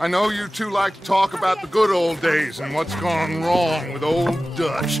I know you two like to talk about the good old days and what's gone wrong with old Dutch.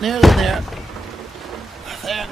Nearly there. There.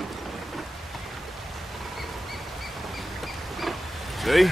See?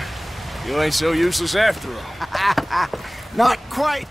You ain't so useless after all. Not quite.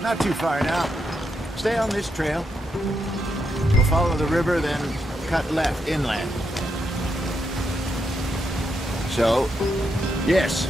Not too far now. Stay on this trail. We'll follow the river, then cut left inland. So, yes,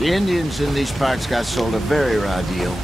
the Indians in these parts got sold a very raw deal.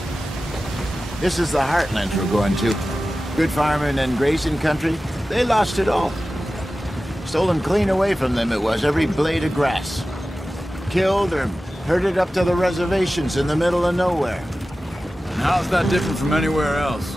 This is the heartland we're going to. Good farming and grazing country, they lost it all. Stolen clean away from them it was, every blade of grass. Killed or herded up to the reservations in the middle of nowhere. How's that different from anywhere else?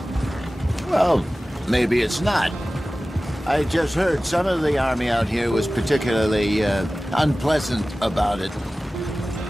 Well, maybe it's not. I just heard some of the army out here was particularly uh, unpleasant about it.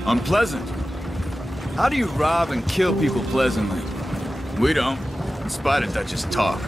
Unpleasant. How do you rob and kill people pleasantly? We don't, in spite of Dutch's talk.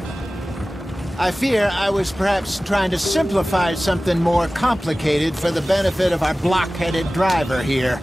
I fear I was perhaps trying to simplify something more complicated for the benefit of our block-headed driver here.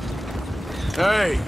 Hey,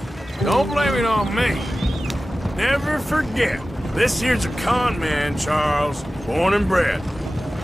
don't blame it on me. Never forget, this here's a con man, Charles, born and bred.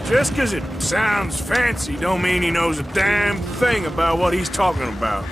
Just 'cause it sounds fancy don't mean he knows a damn thing about what he's talking about.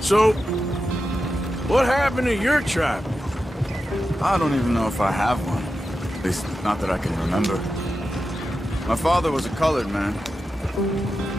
So, what happened to your tribe? I don't even know if I have one. At least, not that I can remember. My father was a colored man.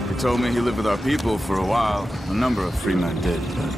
He told me he lived with our people for a while. A number of free men did, but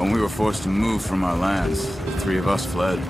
when we were forced to move from our lands, the three of us fled.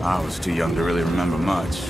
I was too young to really remember much.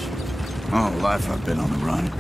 All life I've been on the run.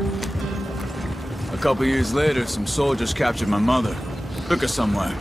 A couple years later, some soldiers captured my mother. Took her somewhere.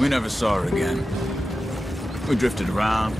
We never saw her again. We drifted around.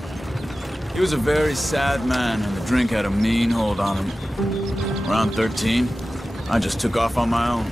He was a very sad man, and the drink had a mean hold on him. Around 13, I just took off on my own.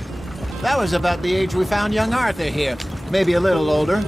That was about the age we found young Arthur here. Maybe a little older.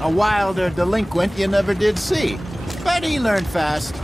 A wilder delinquent you never did see. But he learned fast.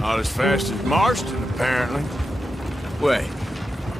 Not as fast as Marston, apparently. Wait,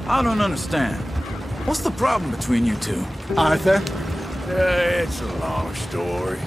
I don't understand. What's the problem between you two? Arthur? Uh, it's a long story.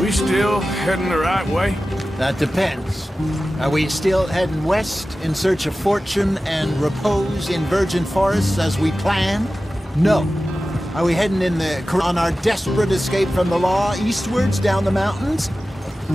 We still heading the right way? That depends. Are we still heading west in search of fortune and repose in virgin forests as we planned? No. Are we heading in the on our desperate escape from the law eastwards down the mountains?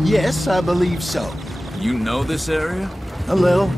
Yes, I believe so. You know this area? A little.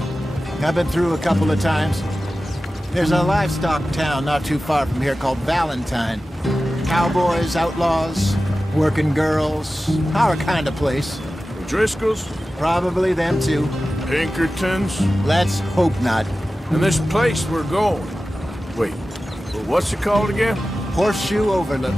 I've been through a couple of times. There's a livestock town not too far from here called Valentine. Cowboys, outlaws, working girls, our kind of place. Driscoll's, Probably them too. Pinkertons, Let's hope not. and this place we're going. Wait, what's it called again? Horseshoe Overlook.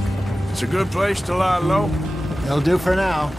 It's a good place to lie low. It'll do for now.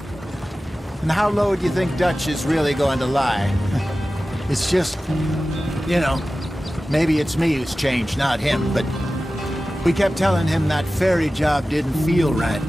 And how low do you think Dutch is really going to lie? It's just, you know, maybe it's me who's changed, not him, but we kept telling him that ferry job didn't feel right.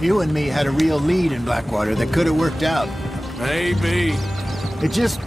You and me had a real lead in Blackwater that could have worked out. Maybe. It just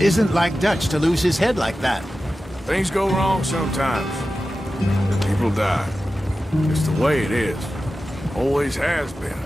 isn't like Dutch to lose his head like that. Things go wrong sometimes. People die. It's the way it is. Always has been.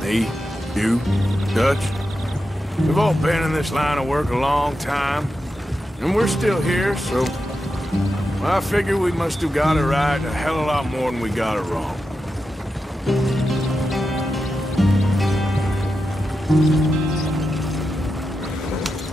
Me, you, Dutch. We've all been in this line of work a long time. And we're still here, so... I figure we must have got it right a hell of a lot more than we got it wrong.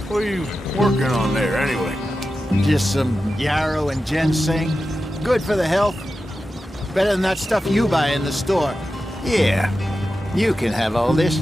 What are you working on there, anyway? Just some yarrow and ginseng. Good for the health. Better than that stuff you buy in the store. Yeah, you can have all this.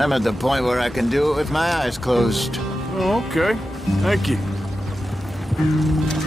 I'm at the point where I can do it with my eyes closed. Oh, okay. Thank you.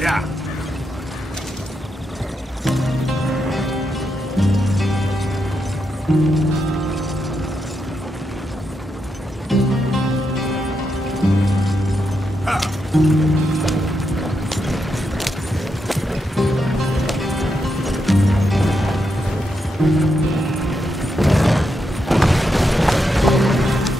Yeah.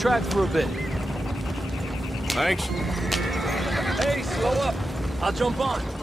Track for a bit. Thanks. Hey, slow up. I'll jump on.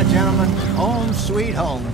Here we are, gentlemen. Home sweet home.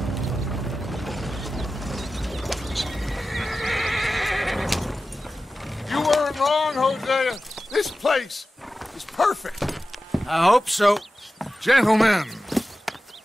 You weren't wrong, Hosea. This place is perfect. I hope so. Gentlemen,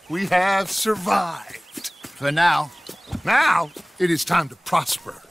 we have survived. For now. Now, it is time to prosper.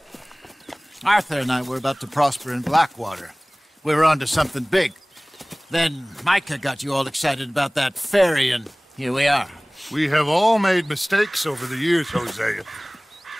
Arthur and I were about to prosper in Blackwater. We were onto something big. Then Micah got you all excited about that ferry, and here we are. We have all made mistakes over the years, Hosea.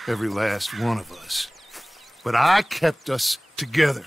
Every last one of us. But I kept us together.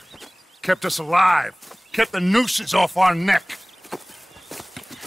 Kept us alive. Kept the nooses off our neck.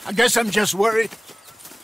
I guess I'm just worried.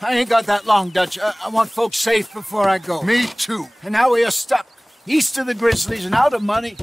I ain't got that long, Dutch. I, I want folks safe before I go. Me too. And now we are stuck, east of the Grizzlies and out of money,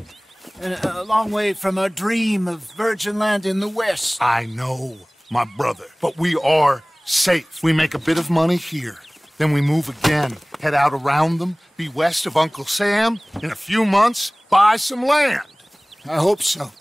and uh, a long way from our dream of virgin land in the west. I know, my brother. But we are safe. We make a bit of money here. Then we move again, head out around them, be west of Uncle Sam. In a few months, buy some land. I hope so.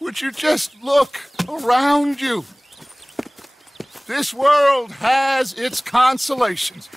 Would you just look around you? This world has its consolations.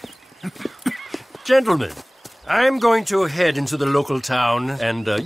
Gentlemen, I'm going to head into the local town and uh,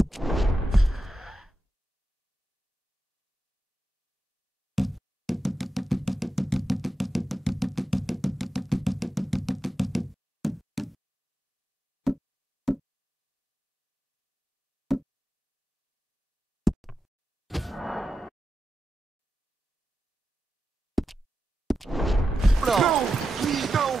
No, please no.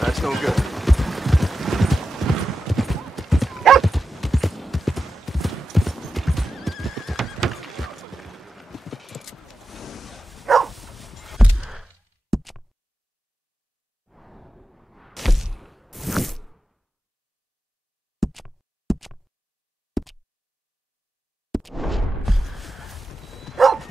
That's no good.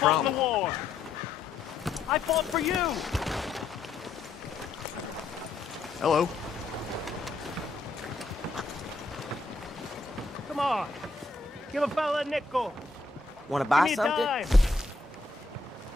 Problem? the war. I fought for you. Hello. Come on. Give a fella a nickel. Want to buy me a something? dime.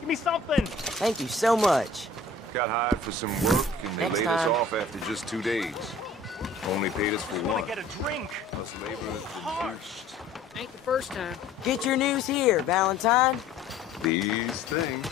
Give me something. Thank you so much. Got hired for some work, and they Next laid us off after just two days. Only paid us for one. Want one. to get a drink? Plus labor has been Harsh. Ain't the first time. Get your news here, Valentine. These things.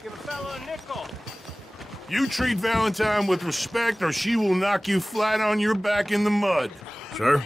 Give a fella a nickel. You treat Valentine with respect, or she will knock you flat on your back in the mud. Sir?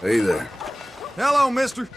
Hey there. Hello, mister.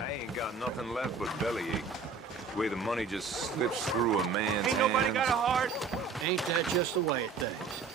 I ain't got nothing left but bellyache. The way the money just slips through a man's Ain't nobody got a heart. Ain't that just the way it things?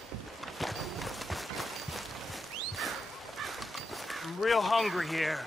I'm real hungry here.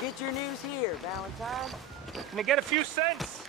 Get your news here, Valentine. Can I get a few cents?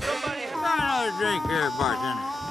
Somebody Another drink here, bartender.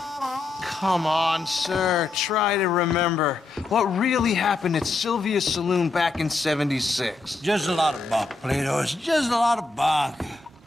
Come on, sir. Try to remember what really happened at Sylvia's Saloon back in 76. Just a lot of bunk, Plato. It's just a lot of bunk.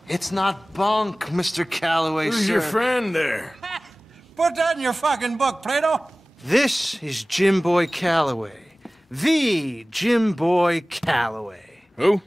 It's not bunk, Mr. Calloway, Who's sir. your friend there? Put that in your fucking book, Plato. This is Jim Boy Calloway. The Jim Boy Calloway. Who?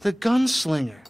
The gunslinger.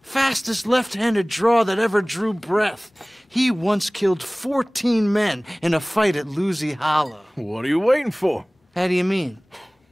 Fastest left-handed draw that ever drew breath. He once killed 14 men in a fight at Lucy Hollow. What are you waiting for? How do you mean?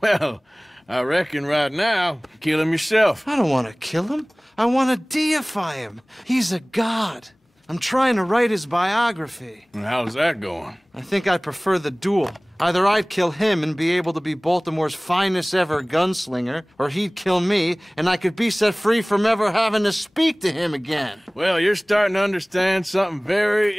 Well, I reckon right now, kill him yourself. I don't want to kill him. I want to deify him. He's a god. I'm trying to write his biography. And how's that going? I think I prefer the duel. Either I'd kill him and be able to be Baltimore's finest ever gunslinger, or he'd kill me and I could be set free from ever having to speak to him again. Well, you're starting to understand something very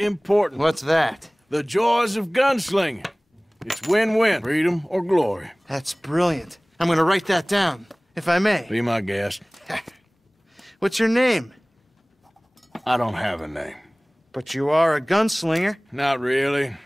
important. What's that? The joys of gunslinging. It's win-win, freedom or glory. That's brilliant. I'm gonna write that down, if I may. Be my guest. What's your name? I don't have a name. But you are a gunslinger. Not really.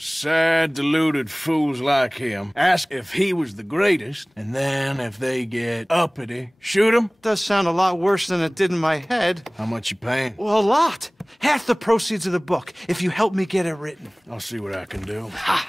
sad, deluded fools like him ask if he was the greatest, and then if they get uppity, shoot him? Does sound a lot worse than it did in my head. How much you paying? Well, a lot. Half the proceeds of the book, if you help me get it written. I'll see what I can do. Ha!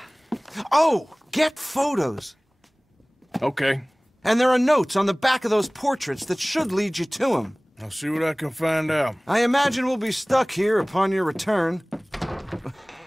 Oh, get photos. Okay. And there are notes on the back of those portraits that should lead you to him. I'll see what I can find out. I imagine we'll be stuck here upon your return.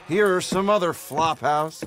Here are some other flophouse.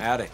Howdy.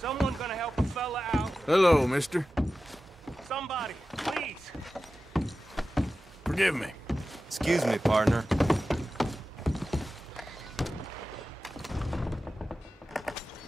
Someone gonna help a fella out. Hello, mister. Somebody, please. Forgive me. Excuse me, partner.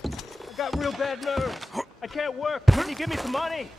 I got real bad nerves. I can't work. Can you give me some money?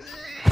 Yeah.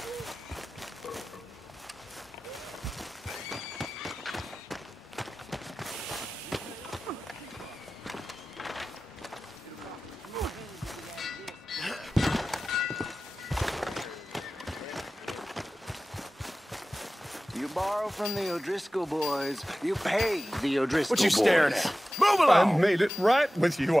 From the O'Driscoll boys. You pay the O'Driscoll boys. What you boys. staring at? Move along! I made it right with you.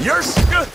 You're good.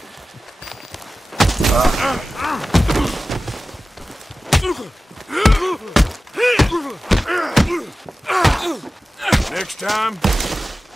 Next time,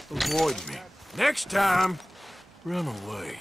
avoid me. Next time, run away.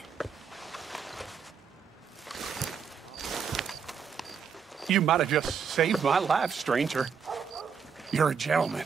You might have just saved my life, stranger. You're a gentleman.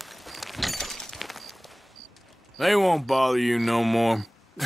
They won't bother you no more.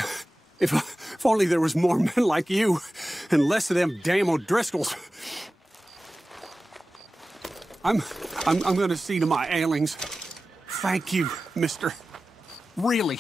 If, if only there was more men like you and less of them damn O'Driscolls. I'm, I'm, I'm gonna see to my ailings. Thank you, mister. Really.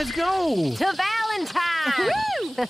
Let's go. To Valentine!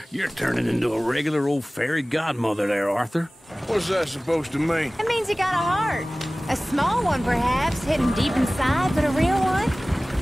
You're turning into a regular old fairy godmother there, Arthur. What's that supposed to mean? It means you got a heart. A small one, perhaps, hidden deep inside, but a real one.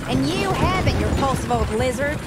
And you haven't, you repulsive old lizard.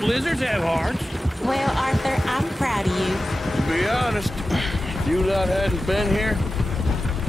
Lizards have hearts. Well, Arthur, I'm proud of you. To be honest, if you lot hadn't been here,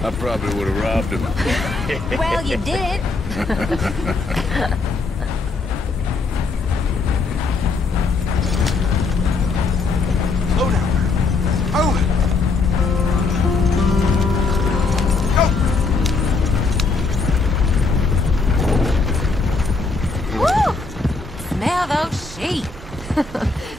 I probably would have robbed him. well, you did.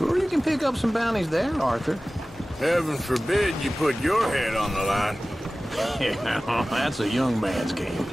Or you can pick up some bounties there, Arthur. Heaven forbid you put your head on the line. Yeah, oh, that's a young man's game.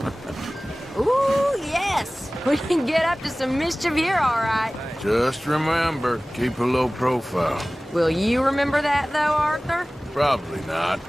Ooh, yes. We can get up to some mischief here, all right. Just remember, keep a low profile. Will you remember that, though, Arthur? Probably not.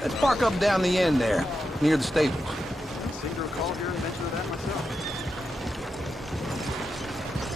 Let's park up down the end there, near the stables. Señor called here, venture that myself.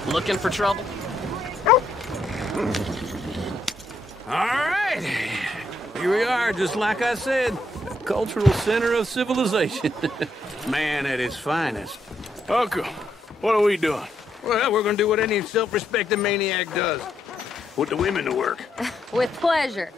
Looking for trouble? All right. Here we are, just like I said. The cultural center of civilization. Man at his finest. Uncle, what are we doing? Well, we're gonna do what any self-respecting maniac does. Put the women to work. With pleasure.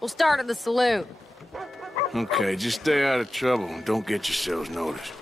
We'll start at the saloon. Okay, just stay out of trouble and don't get yourselves noticed.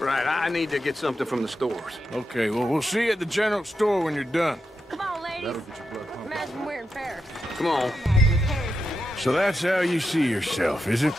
Right, I need to get something from the stores. Okay, well, we'll see you at the general store when you're done. Come on, ladies. Imagine we're in Paris. Come on. So that's how you see yourself, is it?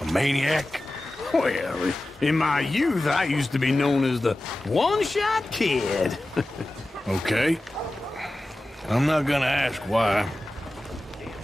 A maniac? Well, in my youth, I used to be known as the one-shot kid. Okay. I'm not gonna ask why.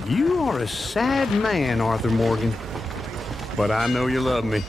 You are a sad man, Arthur Morgan. But I know you love me.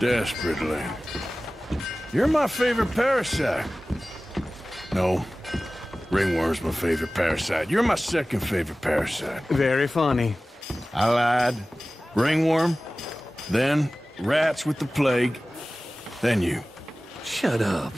Desperately. You're my favorite parasite. No. Ringworm's my favorite parasite. You're my second favorite parasite. Very funny. I lied. Ringworm, then rats with the plague, then you. Shut up.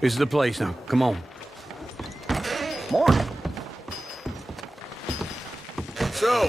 This is the place now. Come on. Morning. So,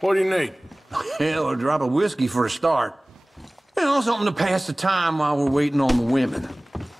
what do you need? Hell, a drop of whiskey for a start. You know, something to pass the time while we're waiting on the women.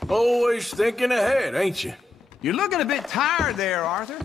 Always thinking ahead, ain't you? You're looking a bit tired there, Arthur.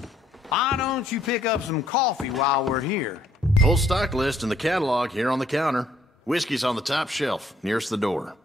Why don't you pick up some coffee while we're here? Full stock list in the catalog here on the counter. Whiskey's on the top shelf, nearest the door.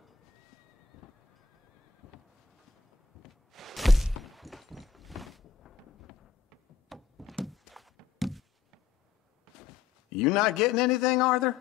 You not getting anything, Arthur?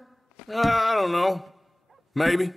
Uh, I don't know. Maybe.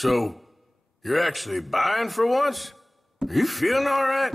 So, you're actually buying for once? Are you feeling all right?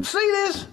See this?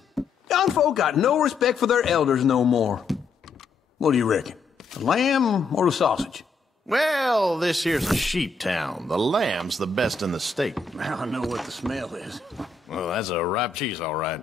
Young folk got no respect for their elders no more. What do you reckon? The lamb or the sausage? Well, this here's a sheep town. The lamb's the best in the state. Now I know what the smell is. Well, that's a ripe cheese, all right.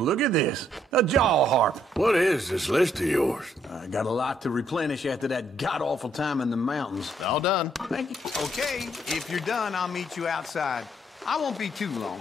Look at this. A jaw harp. What is this list of yours? I got a lot to replenish after that god-awful time in the mountains. All done. Thank you. Okay, if you're done, I'll meet you outside. I won't be too long.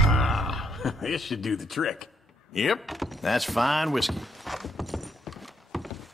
Ah, this should do the trick. Yep, that's fine whiskey.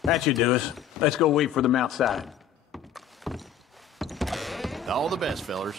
That should do us. Let's go wait for them outside. All the best, fellers.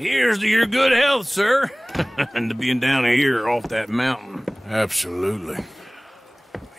So, here's to your good health, sir. and to being down here off that mountain. Absolutely.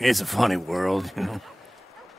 It's a funny world, you know.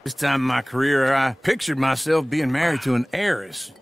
This time in my career, I pictured myself being married to an heiress.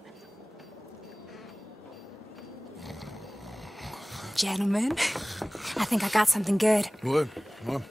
Gentlemen, I think I got something good. What? What?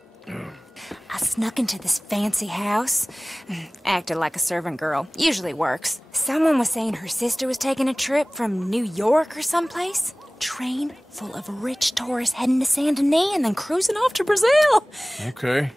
I snuck into this fancy house, mm, acted like a servant girl. Usually works. Someone was saying her sister was taking a trip from New York or someplace. Train full of rich tourists heading to Saint Denis and then cruising off to Brazil. Okay.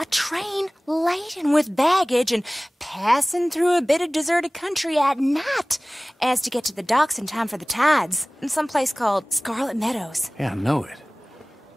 A train laden with baggage and passing through a bit of deserted country at night as to get to the docks in time for the tides in some place called Scarlett Meadows. Yeah, I know it.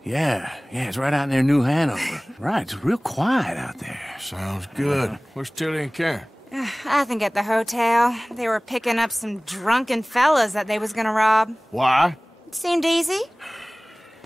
Yeah, yeah, it's right out near New Hanover. right, it's real quiet out there. Sounds good. Where's Tilly and Karen? Uh, I think at the hotel. They were picking up some drunken fellas that they was gonna rob. Why? It seemed easy.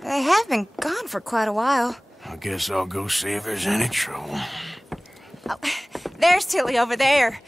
They have been gone for quite a while. I guess I'll go see if there's any trouble. Oh, there's Tilly over there.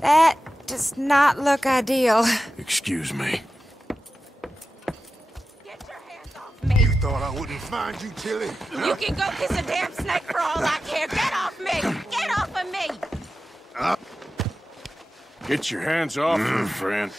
That does not look ideal. Excuse me. You thought I wouldn't find you, Tilly? You can go kiss a damn snake for all I care. Get off me! Get off of me! Get your hands off her, mm. friend.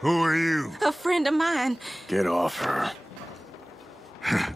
Who are you? A friend of mine. Get off her.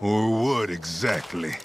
Or what exactly?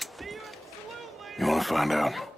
You want to find out?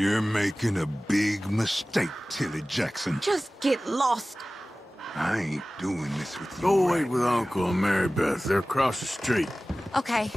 You're making a big mistake, Tilly Jackson. Just get lost. I ain't doing this with you. Go wait with Uncle and Mary Beth. They're across the street. Okay.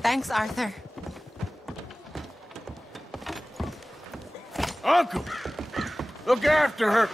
Thanks, Arthur. Uncle! Look after her.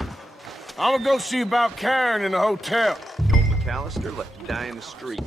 I'm gonna go see about Karen in the hotel. Joe McAllister left you die in the street.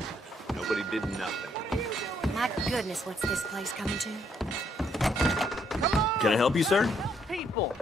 Nobody did nothing. My goodness, what's this place coming to? Can I help you, sir? People.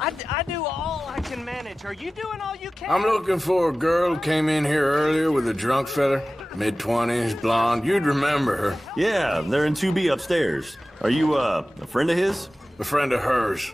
I, d- I do all I can manage. Are you doing all you can? I'm looking for a girl who came in here earlier with a drunk fella. Mid-twenties, blonde. You'd remember her. Yeah, they're in 2B upstairs. Are you, uh, a friend of his? A friend of hers.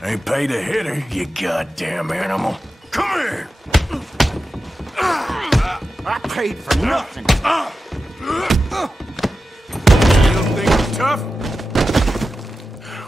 Ain't paid a hitter, you goddamn animal. Come here! I paid for nothing. You don't think it's tough?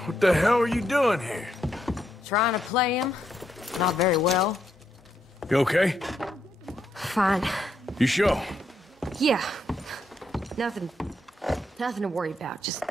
What the hell are you doing here? Trying to play him. Not very well. You okay? Fine. You sure? Yeah. Nothing. Nothing to worry about. Just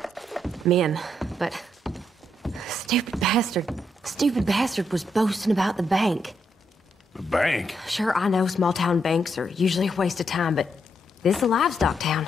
men. But. Stupid bastard. Stupid bastard was boasting about the bank. The bank? Sure, I know small town banks are usually a waste of time, but this is a livestock town.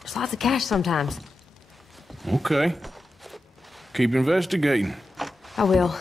There's lots of cash sometimes. Okay. Keep investigating. I will.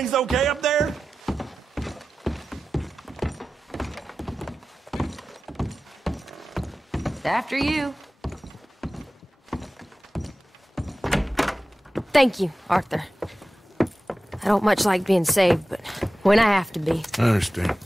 Everything's okay up there? After you. Thank you, Arthur. I don't much like being saved, but when I have to be. I understand.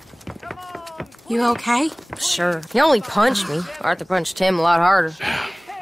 You okay? Sure. He only punched me. Arthur punched him a lot harder.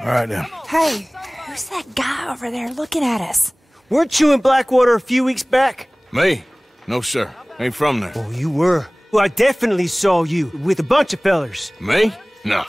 All right, now. Hey, who's that guy over there looking at us? Weren't you in Blackwater a few weeks back? Me? No, sir. Ain't from there. Oh, you were. Well, I definitely saw you with a bunch of fellers. Me? No.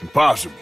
Impossible.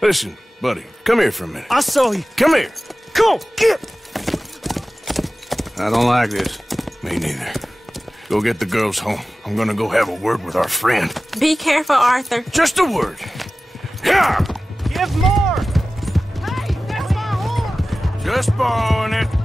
Listen, buddy, come here for a minute. I saw you. Come here. Come on, get. I don't like this. Me neither. Go get the girls home. I'm gonna go have a word with our friend. Be careful, Arthur. Just a word. Yeah! Give more! Hey, that's my horse! Just borrowing it.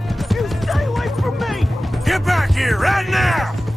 Back here right now!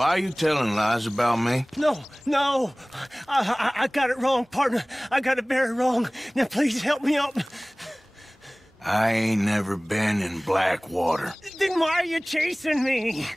Why are you telling lies about me? No, no. I, I, I got it wrong, partner. I got it very wrong. Now please help me up. I ain't never been in Blackwater. Then why are you chasing me?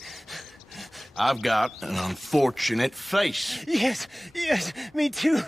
I've got an unfortunate face. Yes, yes, me too.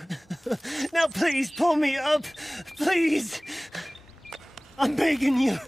Now please pull me up. Please. I'm begging you.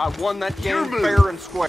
I won that game fair and square.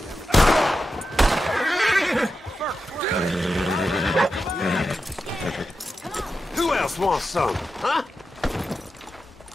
Who else wants some, huh?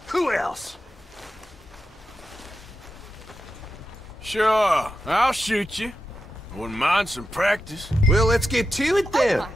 Who else? Sure, I'll shoot you. Wouldn't mind some practice. Well, let's get to it then. Oh, let's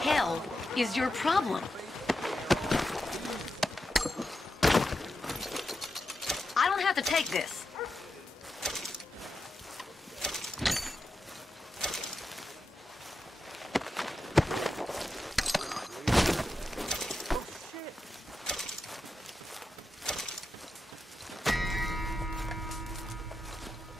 hell is your problem? I don't have to take this.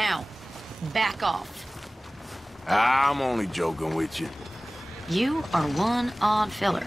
Now, back off. I'm only joking with you. You are one odd filler.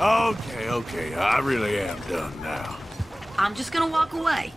Okay, okay, I really am done now. I'm just gonna walk away.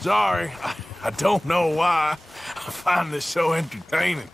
Sorry, I, I don't know why. I find this so entertaining.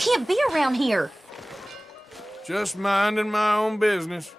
Can't be around here. Just minding my own business.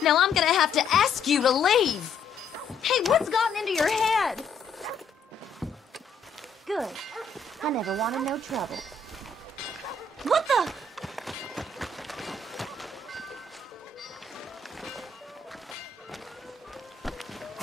Now I'm gonna have to ask you to leave. Hey, what's gotten into your head? Good. I never wanted no trouble. What the?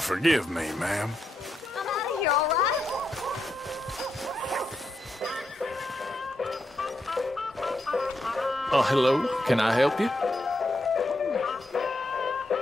Forgive me, ma'am. Hello. Can I help you?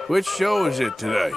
Which show is it today?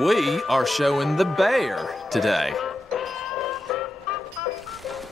We are showing the bear today.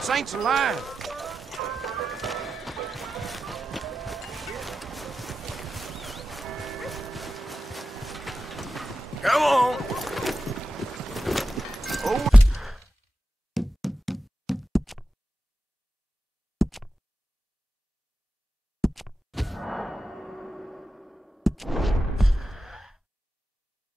Saints alive!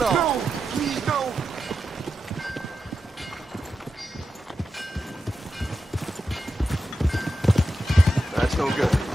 No, please no. That's no good.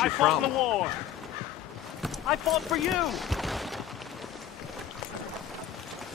What's I your fought in the war. I fought for you.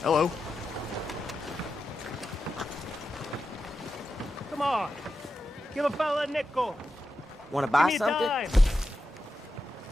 Hello. Come on. Give a fella a nickel. Want to buy Give me a something? dime.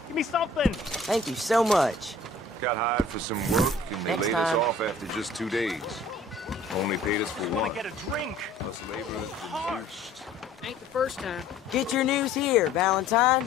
Give me something. Thank you so much. Got hired for some work, and they Next laid us off after just two days. Only paid us for Want one. to get a drink? Plus labor has been. Ain't the first time. Get your news here, Valentine.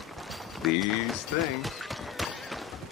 These things.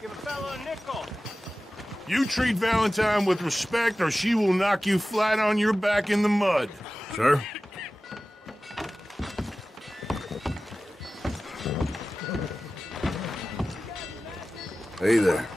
Give a fella a nickel. You treat Valentine with respect, or she will knock you flat on your back in the mud. Sir? Hey there.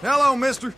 Hello, mister.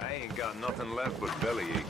I ain't got nothing left but bellyache.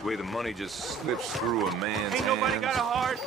The way the money just slips through a man's Ain't nobody hands. got a heart.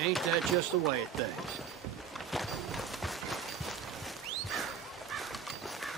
Ain't that just the way it things?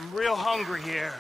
I'm real hungry here.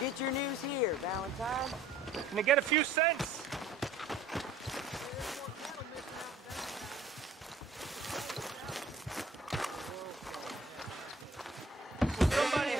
Get your news here, Valentine. Can I get a few cents?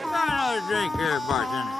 Another drink here, bartender.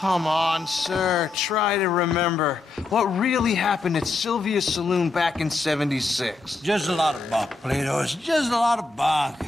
Come on, sir. Try to remember what really happened at Sylvia's Saloon back in 76. Just a lot of bunk, Plato. It's just a lot of bunk.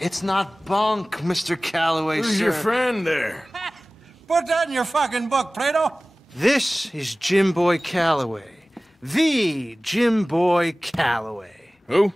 It's not bunk, Mr. Calloway, Who's sir. your friend there? Put that in your fucking book, Plato. This is Jim Boy Calloway. The Jim Boy Calloway. Who?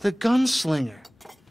The gunslinger.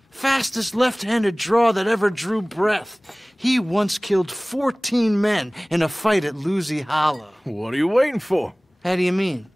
Fastest left-handed draw that ever drew breath. He once killed 14 men in a fight at Lucy Hollow. What are you waiting for? How do you mean?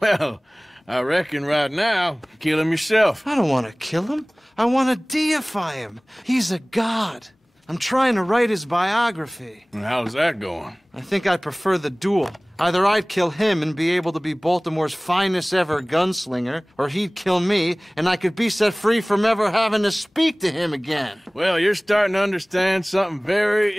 Well, I reckon right now, kill him yourself. I don't want to kill him. I want to deify him. He's a god. I'm trying to write his biography. And how's that going? I think I prefer the duel. Either I'd kill him and be able to be Baltimore's finest ever gunslinger, or he'd kill me and I could be set free from ever having to speak to him again. Well, you're starting to understand something very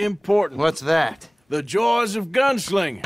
important. What's that? The joys of gunslinging.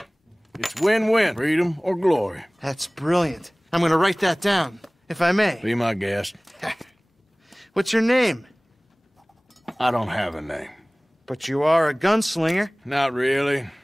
It's win-win, freedom or glory. That's brilliant. I'm going to write that down, if I may. Be my guest. What's your name? I don't have a name. But you are a gunslinger. Not really.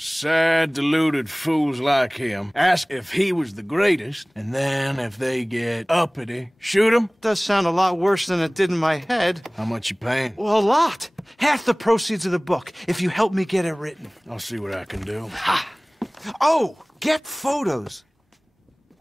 sad, deluded fools like him, ask if he was the greatest, and then if they get uppity, shoot him? Does sound a lot worse than it did in my head. How much you paying? Well, a lot. Half the proceeds of the book, if you help me get it written. I'll see what I can do. Ha! Oh, get photos.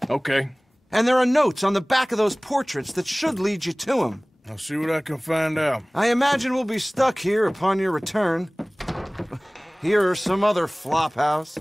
Okay. And there are notes on the back of those portraits that should lead you to him. I'll see what I can find out. I imagine we'll be stuck here upon your return. Here or some other flophouse.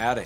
Howdy.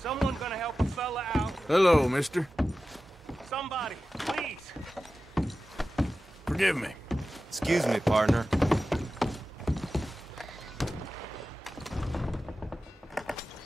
Someone gonna help a fella out. Hello, mister. Somebody, please. Forgive me. Excuse me, partner.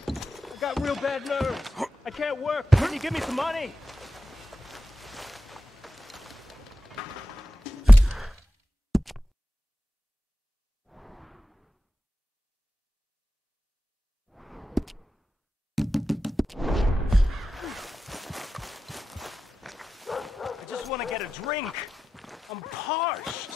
I got real bad nerves. I can't work. Can you give me some money? I just want to get a drink. I'm parched.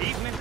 Evening.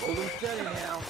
Hold him steady now.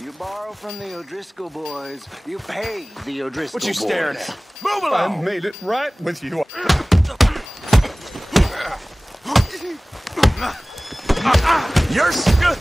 You borrow from the O'Driscoll boys. You pay the O'Driscoll What you boys. staring at? Move along! I made it right with you. You're good.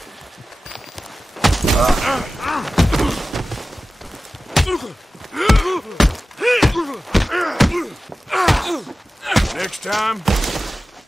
Next time,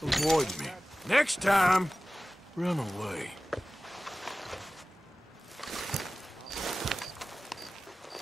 avoid me. Next time, run away.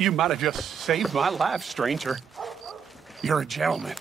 You might have just saved my life, stranger. You're a gentleman.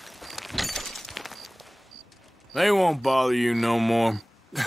They won't bother you no more.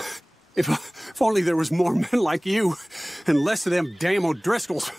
If, if only there was more men like you and less of them damn O'Driscolls.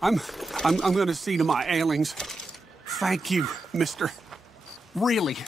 I'm, I'm, I'm gonna see to my ailings. Thank you, mister. Really.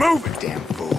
Move it! Damn fool.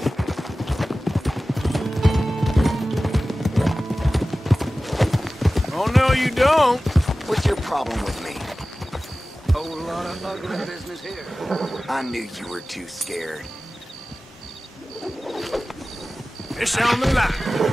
Oh, no, you don't. What's your problem with me? A whole lot of ugly business here. I knew you were too scared. Fish on the line.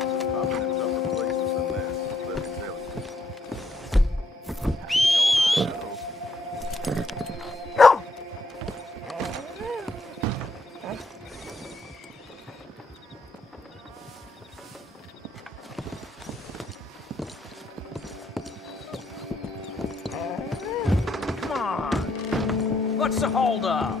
What's the holdup?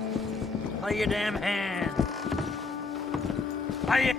Lay your damn hand. Lay it.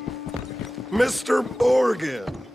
Mr. Morgan,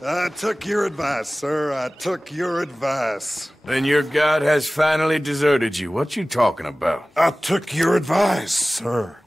I took your advice, sir. I took your advice. Then your god has finally deserted you. What you talking about? I took your advice, sir.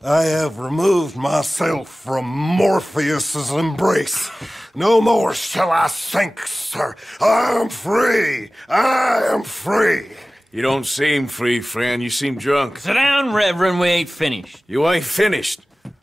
I have removed myself from Morpheus's embrace. No more shall I sink, sir. I am free. I am free. You don't seem free, friend. You seem drunk. Sit down, Reverend. We ain't finished. You ain't finished.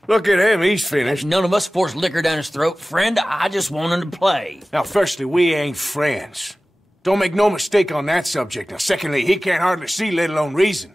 Look at him. He's finished. None of us forced liquor down his throat. Friend, I just wanted to play. Now, firstly, we ain't friends. Don't make no mistake on that subject. Now, secondly, he can't hardly see, let alone reason.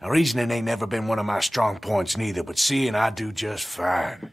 Now, reasoning ain't never been one of my strong points neither, but seeing I do just fine.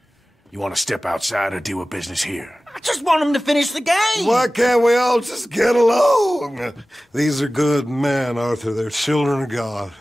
You want to step outside or deal with business here? I just want him to finish the game. Why can't we all just get along? These are good men, Arthur. They're children of God.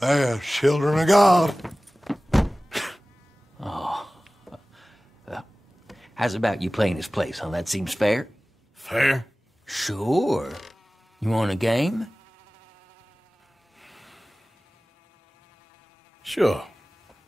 They're children of God. Oh. Well, how's about you playing his place, huh? That seems fair? Fair? Sure. You want a game? Sure.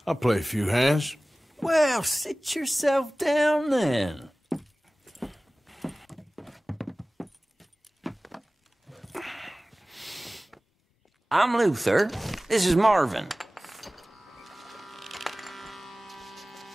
I'll play a few hands. Well, sit yourself down then. I'm Luther. This is Marvin.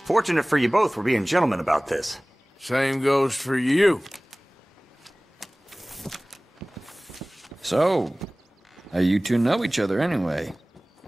Fortunate for you both, we're being gentlemen about this. Same goes for you. So, how you two know each other anyway?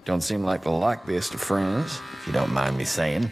Don't seem like the likeliest of friends, if you don't mind me saying.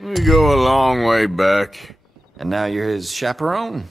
We go a long way back. And now you're his chaperone?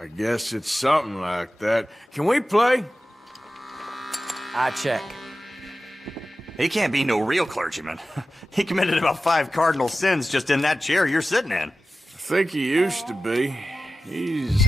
I guess it's something like that. Can we play? I check. He can't be no real clergyman. he committed about five cardinal sins just in that chair you're sitting in. I think he used to be. He's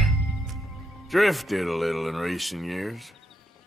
drifted a little in recent years.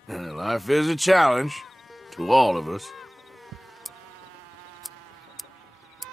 Uh, Life is a challenge to all of us.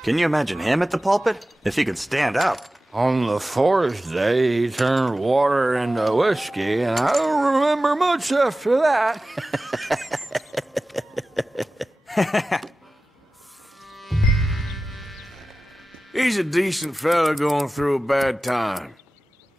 Can you imagine him at the pulpit? If he could stand up. On the fourth day, he turned water into whiskey, and I don't remember much after that. He's a decent fella going through a bad time.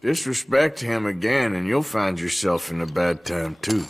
Disrespect him again, and you'll find yourself in a bad time, too.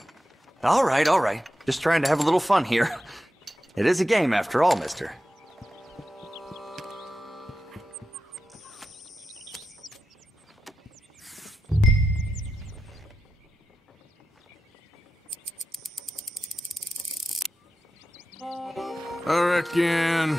All right, all right. Just trying to have a little fun here. It is a game after all, mister. Reckon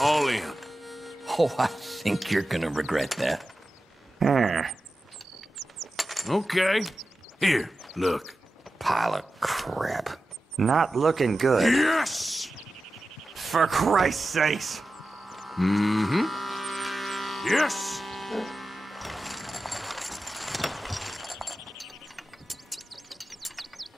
all in. Oh, I think you're gonna regret that. Hmm. Okay. Here, look. Pile of crap. Not looking good. Yes! For Christ's sakes. Mm-hmm. Yes!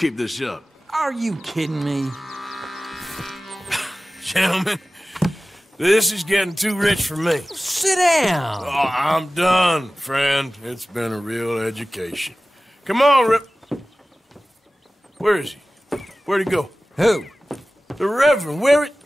Keep this up. Are you kidding me? Gentlemen, this is getting too rich for me. Sit down. Oh, I'm done, friend. It's been a real education. Come on, Rip. Where is he? Where'd he go? Who? The Reverend. Where it?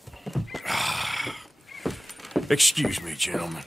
Excuse me, gentlemen.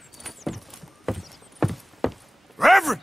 Reverend!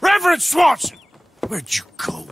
Reverend Swanson! Where'd you go?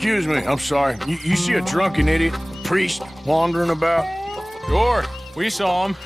Excuse me, I'm sorry. You, you see a drunken idiot, priest, wandering about? Sure, we saw him,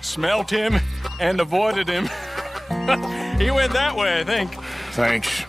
smelt him, and avoided him. he went that way, I think. Thanks.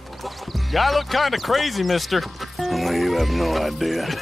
Guy looked kind of crazy, mister. Oh, you have no idea.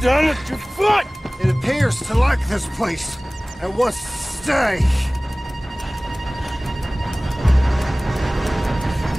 Done with your foot? It appears to like this place and wants to stay.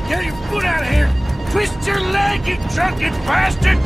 Get your foot out of here! Twist your leg, you drunken bastard!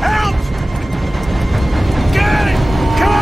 Help! Get it! Come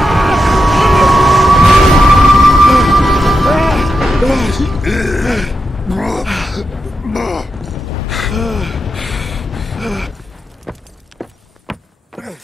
ah.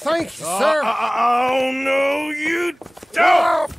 Thank you, on! sir. Uh, uh, oh, no, you don't!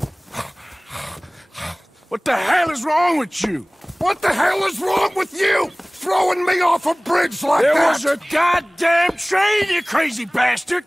What the hell is wrong with you? What the hell is wrong with you? Throwing me off a bridge like There that? was a goddamn train, you crazy bastard!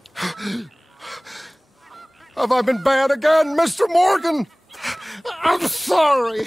Have I been bad again, Mr. Morgan? I'm sorry.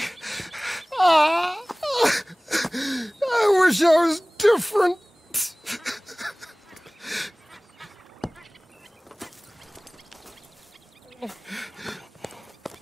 Ah, I wish I was different.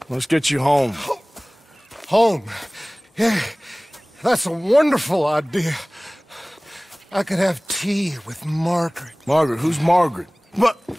Let's get you home. Home. Yeah, that's a wonderful idea. I could have tea with Margaret. Margaret, who's Margaret? What?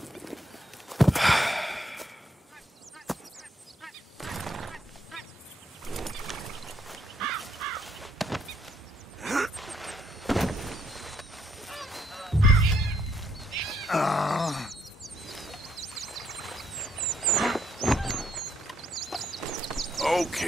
Ah.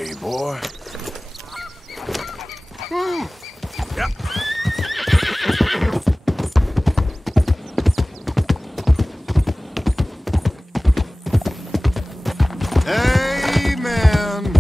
Okay, boy. Yep. Amen.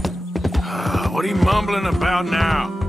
Uh, what are you mumbling about now?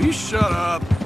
You shut up.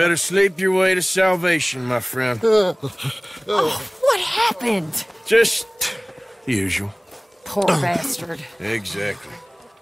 Better sleep your way to salvation, my friend. Oh, what happened? Just the usual. Poor bastard. Exactly.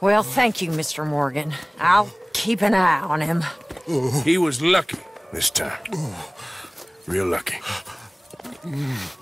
Well, thank you, Mr. Morgan. I'll keep an eye on him. He was lucky this time. Real lucky. Mm.